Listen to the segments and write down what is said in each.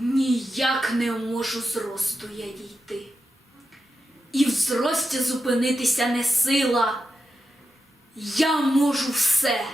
Ніяк не можу зросту я дійти. І в зрості зупинитися не сила. Я можу все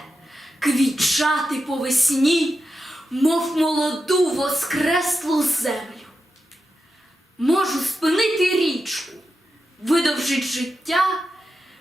квітчати по весні, мов молоду воскреслу землю. Можу спинити річку, видовжить життя,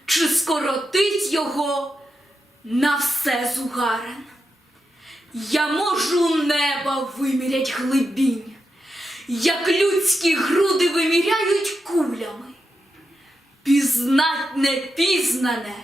чи скоротить його на все зугарен. Я можу неба вимірять глибінь, як людські груди виміряють кулями, пізнать непізнане,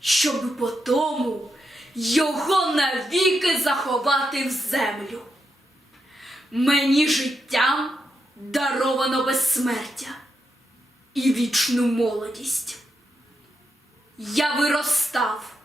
щоб потому його навіки заховати в землю. Мені життям даровано безсмертя і вічну молодість. Я виростав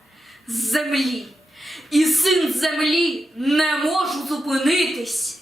з землі, і син землі не можу зупинитись,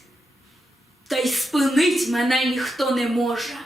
та й спинить мене ніхто не може.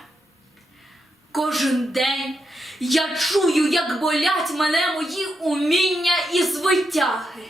Кожен день я чую, як болять мене мої уміння і звитяги.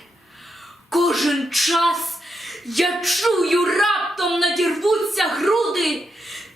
Кожен час я чую, раптом надірвуться груди,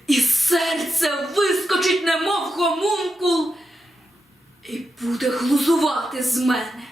і серце вискочить, немов гомункул, і буде глузувати з мене.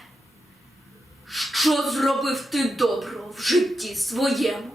Що зробив ти доброго в житті своєму?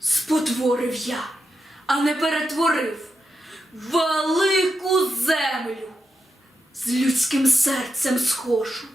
Спотворив я, а не перетворив велику землю з людським серцем схожу.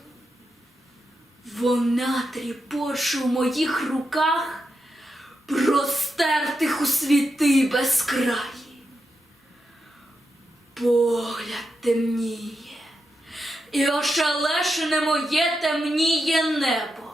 Вона тріпоче в моїх руках, простертих у світи безкраї. Погляд темніє, і ошелешене моє темніє небо.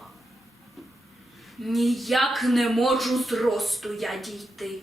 Ніяк не можу зросту я дійти,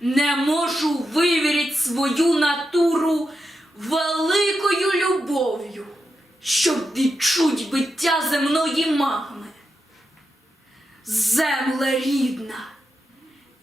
не можу вивірити свою натуру великою любов'ю, щоб відчуть биття земної магми. Земле рідна,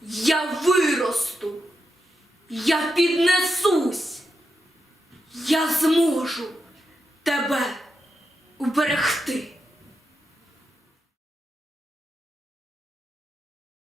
я виросту, я піднесусь, я зможу тебе уберегти.